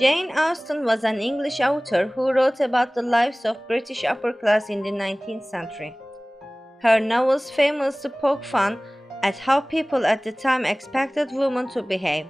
Austen was an English author who wrote about the lives of British upper class in the 19th century. Her novels famously poke fun at how people at the time expected women to behave.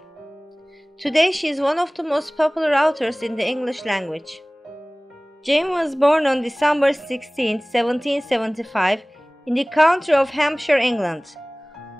Today she is one of the most popular authors in the English language. Jane was born on December 16, 1775, in the county of Hampshire, England.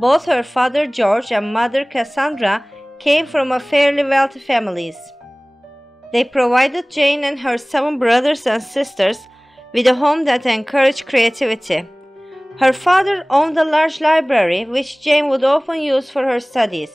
Both her father George and mother Cassandra came from a fairly wealthy families. They provided Jane and her seven brothers and sisters with a home that encouraged creativity. Her father owned a large library which Jane would often use for her studies.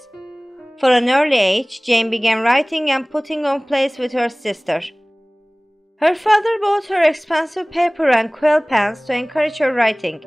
For an early age, Jane began writing and putting on plays with her sister. Her father bought her expensive paper and quill pens to encourage her writing.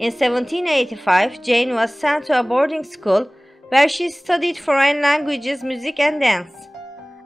In 1785, Jane was sent to a boarding school where she studied foreign languages, music, and dance.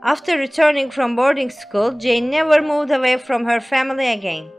After returning from boarding school, Jane never moved away from her family again.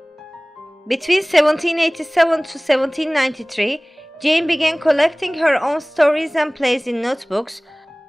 Between 1787 to 1793, Jane began collecting her own stories and plays in notebooks,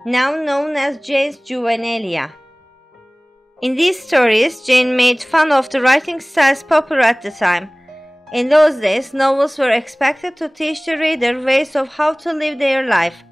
now known as Jane's Juvenilia. In these stories, Jane made fun of the writing styles popular at the time. In those days, novels were expected to teach the reader ways of how to live their life.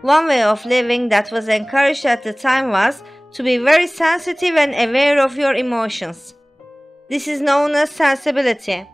One way of living that was encouraged at the time was to be very sensitive and aware of your emotions. This is known as sensibility.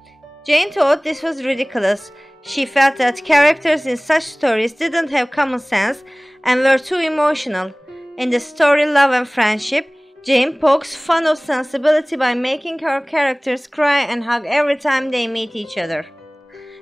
Jane thought this was ridiculous. She felt that characters in such stories didn't have common sense and were too emotional. In the story Love and Friendship, Jane pokes fun of sensibility by making her characters cry and hug every time they meet each other.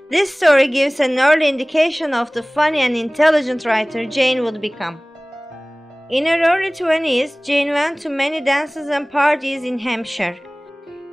This story gives an early indication of the funny and intelligent writer Jane would become. In her early 20s, Jane went to many dances and parties in Hampshire.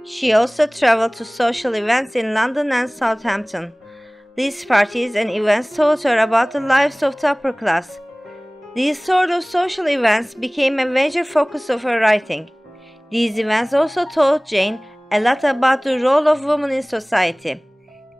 She also traveled to social events in London and Southampton. These parties and events taught her about the lives of the upper class. These sort of social events became a major focus of her writing. These events also taught Jane a lot about the role of women in society.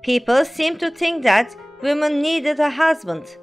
People seemed to think that women needed a husband.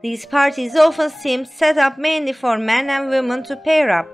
These parties often seemed set up mainly for men and women to pair up.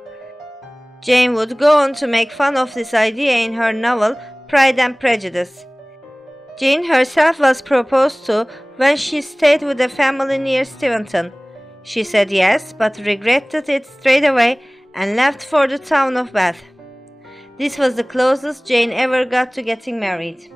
Jane would go on to make fun of this idea in her novel Pride and Prejudice. Jane herself was proposed to when she stayed with a family near Steventon. She said yes, but regretted it straight away and left for the town of Bath. This was the closest Jane ever got to getting married.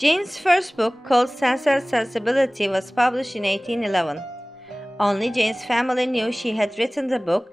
Jane's first book, called Sense and Sensibility, was published in 1811. Only Jane's family knew she had written the book.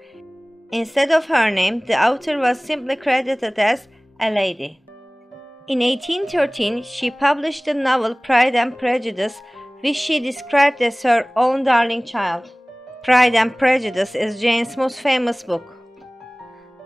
Instead of her name, the author was simply credited as a lady. In 1813, she published the novel Pride and Prejudice, which she described as her own darling child. Pride and Prejudice is Jane's most famous book.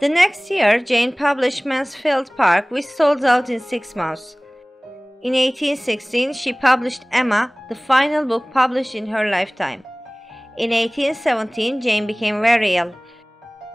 The next year, Jane published Mansfield Park, which sold out in six months. In 1816, she published Emma, the final book published in her lifetime. In 1817, Jane became very ill.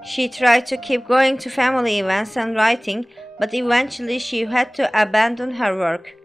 She tried to keep going to family events and writing, but eventually she had to abandon her work.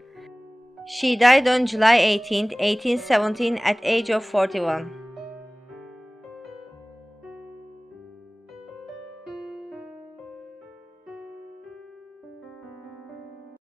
She died on July 18, 1817 at age of 41.